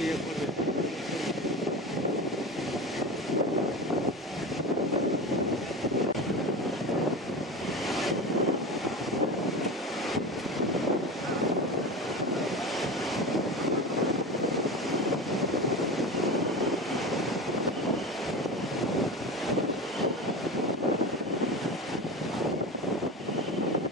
Sí,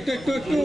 একটু একটু একটু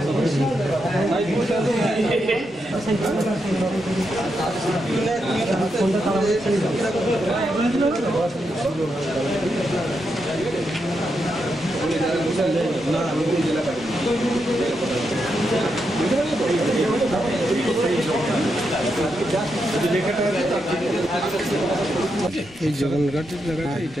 এই জগন্নাথের জায়গাটা এটা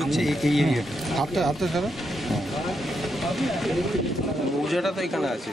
হচ্ছে এই এরিয়াটা হাতটা হাতটা ছাড়া মৌজাটা তো এখানে আছে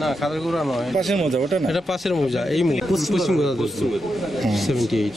না খাদারগুড়া নয় পাশের মধ্যে ওটা না এটা পাশের মৌজা এই মৌ- পশ্চিম গোদাবরী সেভেন্টি এইট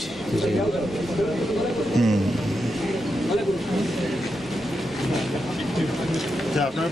আপনার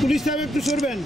পুলিশ সাহেব একটু সরবেন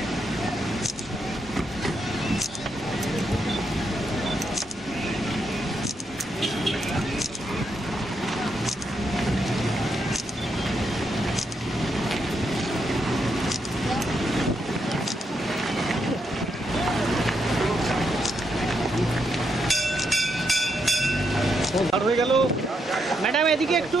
ম্যাডাম এদিকে একটু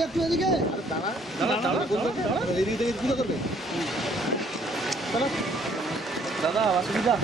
একটু এদিকে। এদিকে থেকে পুরো করবে দাদা অসুবিধা?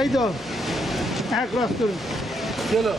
এই তো হ্যাঁ ক্রস করুন চলো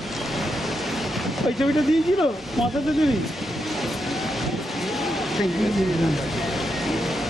ওই ছবিটা দিয়েছিল? মাথাতে তুমি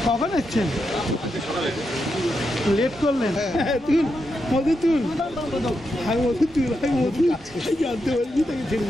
কখন এসছেন? লেট করলেন? হ্যাঁ তুল মধু তুল। হাই মধু তুল হাই মধু জানতে পারবি তাকে ছেড়ে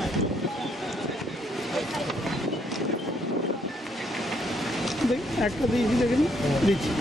একটা দিয়েছি দেখেন দিচ্ছি।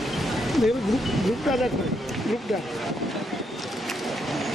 দেখবেন গ্রুপ গ্রুপটা দেখো গ্রুপটা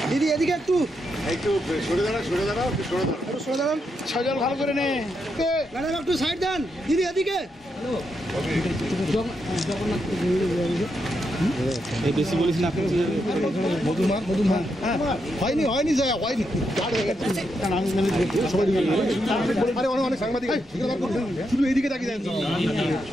দিদি এদিকে একটু। একটু সরে দাঁড়া সরে দাঁড়াও সরে দাঁড়াও। সরে দাঁড়ান সাজাল ভালো করে নে। ম্যাডাম একটু সাইড দেন। দিদি এদিকে। মধুমা মধুমা হ্যাঁ হয়নি হয়নি যায় হয়নি কাট হয়ে। গেছে কারণ আমি মানে সবাই আরে অনেক অনেক সাংবাদিক। শুধু এইদিকে তাকিয়ে দেন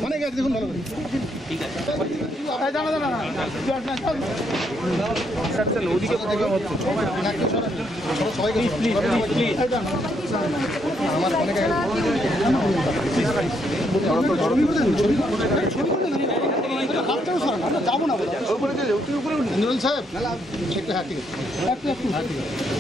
অনেক আছে দেখুন ভালো করে। ঠিক আছে জানা জানা না ওদিকে প্রবলেম হচ্ছে সবাইকে প্লিজ প্লিজ আমার অনেক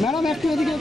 ম্যাডাম একটু এদিকে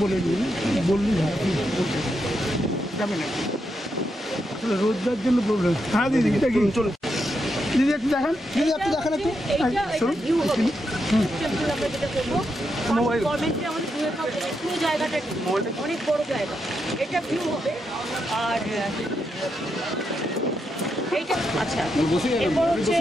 বলে দিন বললি আসলে রোজগার জন্য প্রবলেম হ্যাঁ দিদি এটা কি চলো দিদি একটু দেখান দিদি একটু দেখান একটু শুনুন অনেক বড় জায়গা। এটা ভিউ হবে। আর এইটা আচ্ছা। এরপর হচ্ছে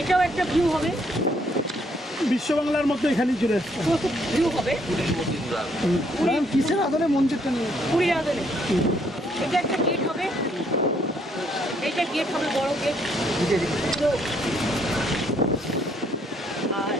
এটাও একটা ভিউ হবে। বিশ্ব বাংলার মধ্যে এখানেই চলে এসছে। ভিউ হবে। কিসের আদলে মন্দিরটা নিয়ে পুরীর আদলে। এটা একটা গেট হবে। এটা গেট হবে বড় গেট তো আর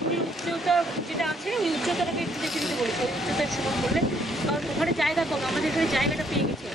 পুরীর উচ্চতা যেটা আছে ওই উচ্চতাটাকে একটু দেখে নিতে বলেছে ওই উচ্চতায় সমান করলে কারণ ওখানে জায়গা কম আমাদের এখানে জায়গাটা পেয়ে গেছে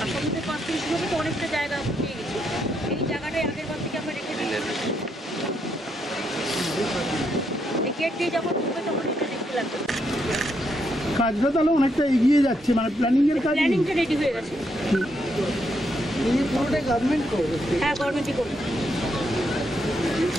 আর সমুদ্রের পাশ থেকে শুরু হবে তো অনেকটা জায়গা পেয়ে গেছে এই জায়গাটাই আগের বার থেকে আমরা রেখে দিই এই দিয়ে যখন ঢুকবে তখন এটা দেখতে লাগবে। কাজটা তাহলে অনেকটা এগিয়ে যাচ্ছে মানে প্ল্যানিং এর কাজ প্ল্যানিংটা রেডি হয়ে গেছে। গভর্নমেন্ট করবে হ্যাঁ গভর্নমেন্টই করবে।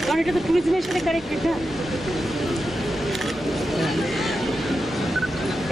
কারণ এটা তো ট্যুরিজমের সাথে কানেক্টেড না।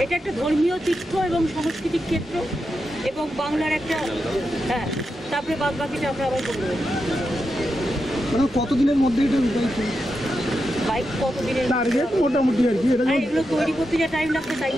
এটা একটা ধর্মীয় তীর্থ এবং সাংস্কৃতিক ক্ষেত্র এবং বাংলার একটা হ্যাঁ তারপরে বাদ বাকিটা আমরা আবার করব। মানে কতদিনের মধ্যে এটা রূপায়িত বাইক কত দিনের টার্গেট মোটামুটি আর কি এটা এগুলো তৈরি করতে যা টাইম লাগবে তাই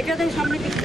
এটা তো সামনে দিকে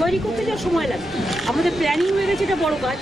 তৈরি করতে যা সময় লাগে আমাদের প্ল্যানিং হয়ে গেছে এটা বড় কাজ।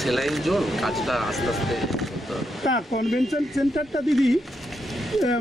সেলাইন জোন কাজটা আস্তে আস্তে তা কনভেনশন সেন্টারটা দিদি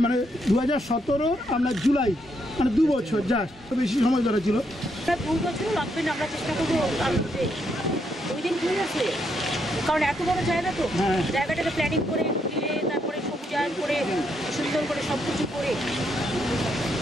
মানে দু হাজার সতেরো আমরা জুলাই মানে দু বছর জাস্ট বেশি সময় ধরে ছিল। দুই বছরও লাগবে না আমরা চেষ্টা করব দুই দিন হয়ে গেছে কারণ এত বড় জায়গা তো। হ্যাঁ। জায়গাটাকে প্ল্যানিং করে ঘিরে তারপরে সবুজায়ন করে সুন্দর করে সব কিছু করে।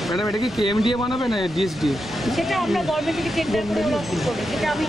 ম্যাডাম এটা কি কেএমডিএ বানাবে না ডিএসডি সেটা আমরা গভর্নমেন্ট থেকে টেন্ডার করে ওরা করবে। সেটা আমি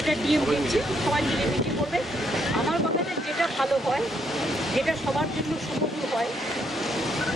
এটা ডিএম দিচ্ছি সবাই মিলে মিটিং করবে। আমার কথাতে যেটা ভালো হয় যেটা সবার জন্য সুমধুর হয়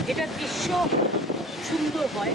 যেটা দৃশ্য সুন্দর হয়।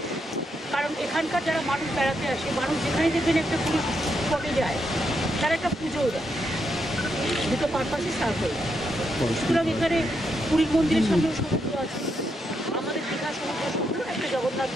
কারণ এখানকার যারা মানুষ বেড়াতে আসে মানুষ যেখানে দেখবেন একটা পুরো স্পটে যায় তারা একটা পুজোও দেয়। দুটো পারপাসই সার্ভ হয়ে যায়। সুতরাং এখানে পুরীর মন্দিরের সামনেও সমুদ্র আছে। আমাদের দীঘা সমুদ্র সমুদ্র একটা জগন্নাথ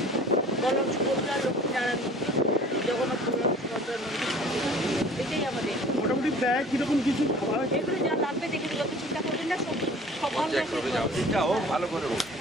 বলরাম সুভদ্রা লক্ষ্মীনারায়ণ মন্দির জগন্নাথ বলরাম সুভদ্রার মন্দির এটাই আমাদের। মোটামুটি ব্যাগ কীরকম কিছু খাবার এগুলো যা লাগবে দেখে চিন্তা করবেন না সব সব অনলাইন দিয়ে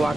वाक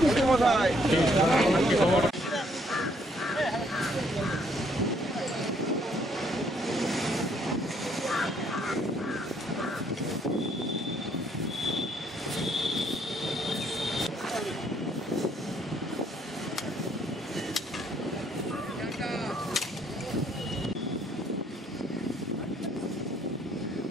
来てください。